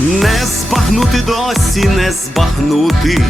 Не збагнути досі, не збагнути,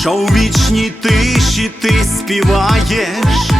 що у вічній тиші ти співаєш,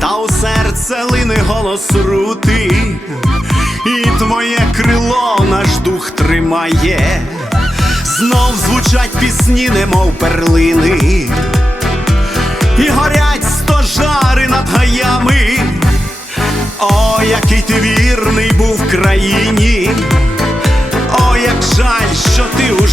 та у серце лине голос рути, і твоє крило наш дух тримає, знов звучать пісні, немов перлини, і горять стожари над гаями. О, який ти вірний був країні,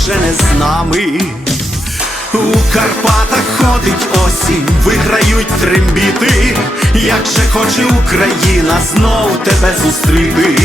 уже не з нами. У Карпатах ходить осінь, виграють трембіти, як же хоче Україна знов тебе зустріти.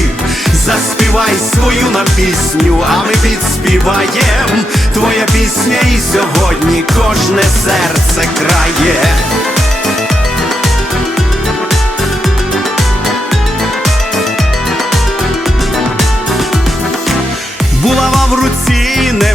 Заспівай свою нам пісню, а ми підспіваєм. Твоя пісня і сьогодні кожне серце крає.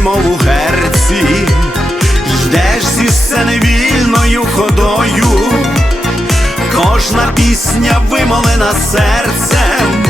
Немов у герці, йдеш зі сцени вільною ходою, кожна пісня вимолена серцем,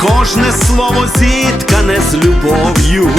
кожне слово зіткане з любов'ю,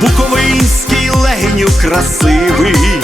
Буковинський легеню красивий,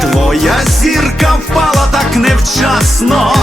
твоя зірка впала так невчасно,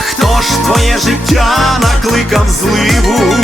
хто ж твоє життя накликав зливу?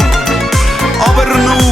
обернув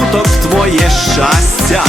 смуток твоє щастя.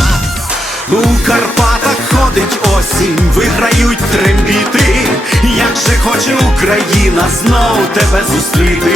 У Карпатах ходить осінь, виграють трембіти, як же хоче Україна знов тебе зустріти.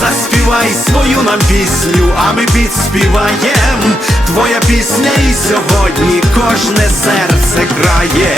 Заспівай свою нам пісню, а ми підспіваєм. Твоя пісня і сьогодні кожне серце крає.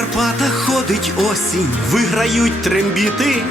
Карпатах ходить осінь, виграють трембіти,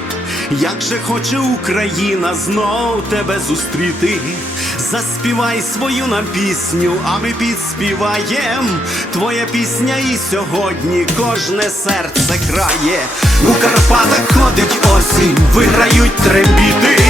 як же хоче Україна знов тебе зустріти. Заспівай свою нам пісню, а ми підспіваєм. Твоя пісня і сьогодні кожне серце крає. У Карпатах ходить осінь, виграють трембіти,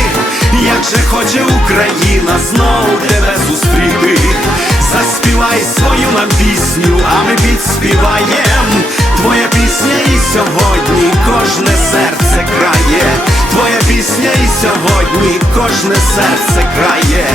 як же хоче Україна знов тебе зустріти. Заспівай свою нам пісню, а ми підспіваєм. Твоя пісня і сьогодні кожне серце крає. Твоя пісня і сьогодні кожне серце крає.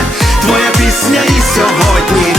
Твоя пісня і сьогодні